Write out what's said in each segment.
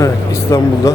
Evet, İstanbul'da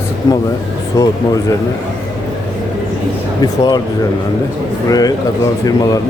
ısıtma ve soğutma üzerine bir fuar düzenlendi. Buraya katılan firmaların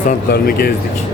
standlarını gezdik.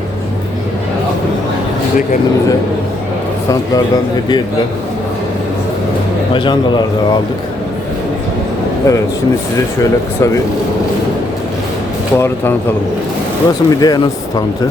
Biz de kendimize standlardan hediye edilen ajandalar da aldık. Evet, şimdi size şöyle kısa bir fuarı tanıtalım. Burası Midea'nın standı.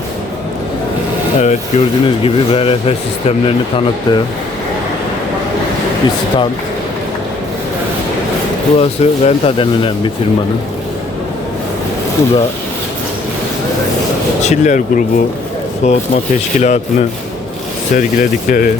Evet, gördüğünüz gibi VRF sistemlerini tanıttığı bir stand. Burası Venta denilen bir firmanın. Bu da Çiller grubu soğutma teşkilatını sergiledikleri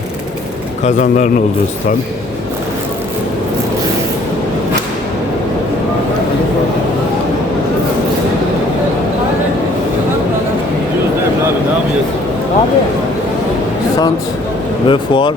kazanların olduğu stand. Stand ve fuar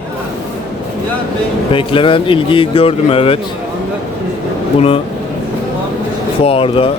beklenen ilgiyi gördüm evet. Bunu fuarda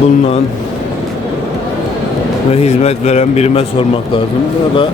bulunan ve hizmet veren birime sormak lazım. Burada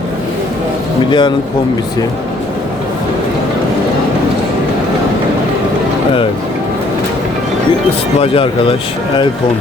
Midya'nın kombisi. Evet. Bir ısıtmacı arkadaş. Elpon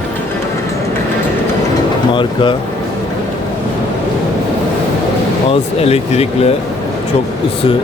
marka. Az elektrikle çok ısı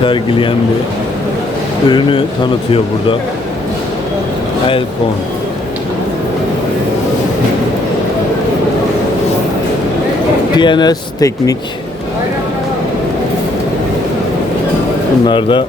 sergileyen bir ürünü tanıtıyor burada. Elpon. PNS Teknik. Bunlar da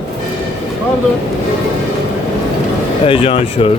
ejanşör,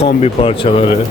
kombi parçaları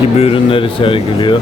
gibi ürünleri sergiliyor.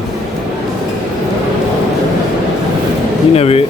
Yine bir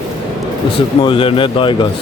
ısıtma üzerine Daygaz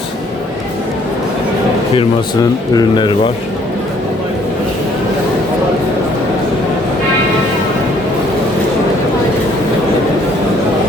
firmasının ürünleri var.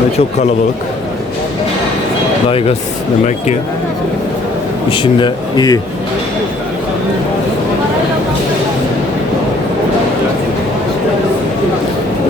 Ve çok kalabalık. Daygaz demek ki işinde iyi.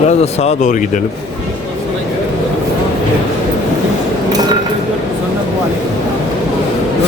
Biraz da sağa doğru gidelim.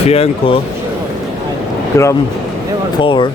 Fienco Gram Power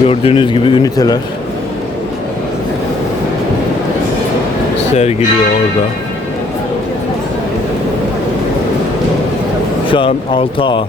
Gördüğünüz gibi üniteler sergiliyor orada. Şu an 6A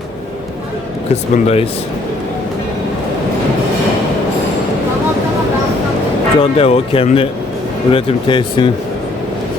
kısmındayız. John Devo kendi üretim tesisinin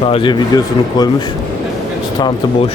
sadece videosunu koymuş. Stantı boş.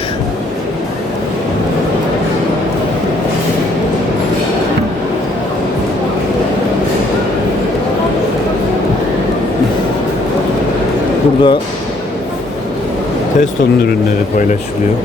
Burada Testo'nun ürünleri paylaşılıyor.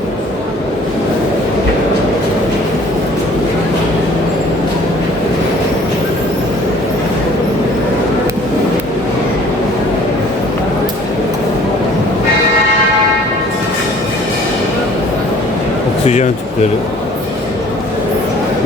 Oksijen tüpleri.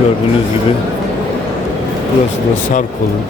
Gördüğünüz gibi burası da Sarko'nun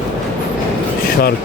Shark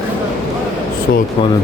soğutmanın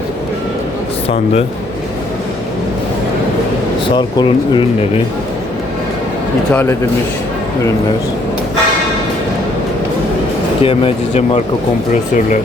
standı. Sarko'nun ürünleri, ithal edilmiş ürünler, GMCC marka kompresörler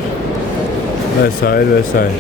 vesaire vesaire.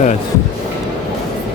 Evet.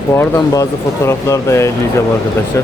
Bu aradan bazı fotoğraflar da yayınlayacağım arkadaşlar.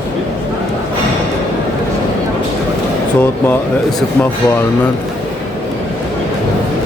Soğutma ve ısıtma fuarının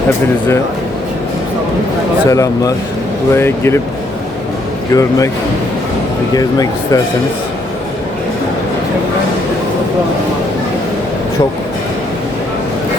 hepinize selamlar. Buraya gelip görmek ve gezmek isterseniz çok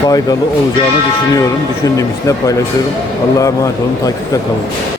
faydalı olacağını düşünüyorum. Düşündüğüm için de paylaşıyorum. Allah'a emanet olun. Takipte kalın.